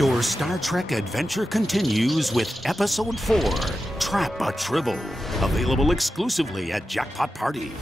Your Star Trek adventure continues with Episode 4 Trap a Tribble, available exclusively at Jackpot Party.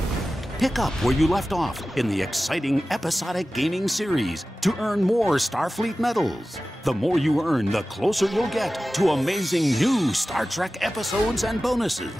Pick up where you left off in the exciting episodic gaming series to earn more Starfleet medals. The more you earn, the closer you'll get to amazing new Star Trek episodes and bonuses.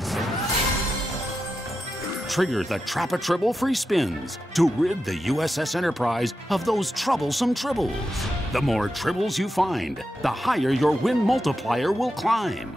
Trigger the Trap a Tribble free spins to rid the USS Enterprise of those troublesome tribbles. The more tribbles you find, the higher your win multiplier will climb.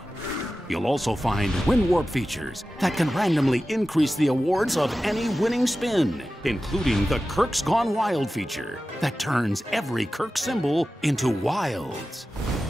You'll also find win warp features that can randomly increase the awards of any winning spin, including the Kirk's Gone Wild feature that turns every Kirk symbol into wilds.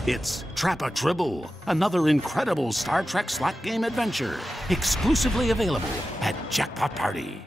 It's Trap a Tribble, another incredible Star Trek slot game adventure, exclusively available at Jackpot Party.